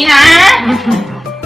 นี้นะ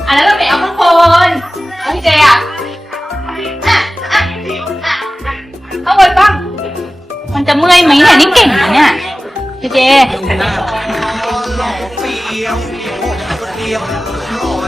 อะแล้วก็เป๋เอาข้างบนแล้วพี่เจอะอะอะอะข้างบนบ้างมันจะเมื่อยไหมเนี่ยนี่เก่งนะเนี่ยพี่เจ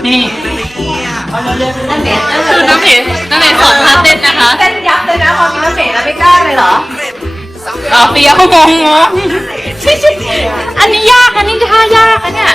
นี่นั่นเด็ดคือน้ำเพน้ำเพสอนท่าเต้นนะคะเต้นยับเลยนะพอมีน้ำเป๋แล้วไม่กล้าเลยเหรออ๋อเปียเขางงงงอันนี้ยากอันนี้ท่ายากอันเนี่ย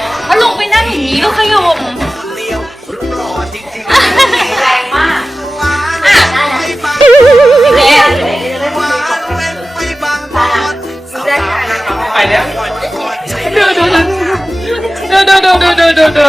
ดูดู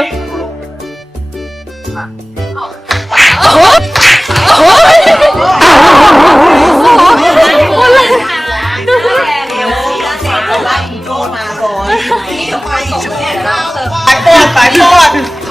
ปลายปลายปลาย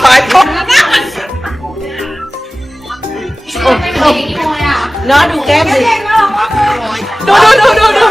ปลายปลายเนาะดูแก้มสิดูดูดูดูดู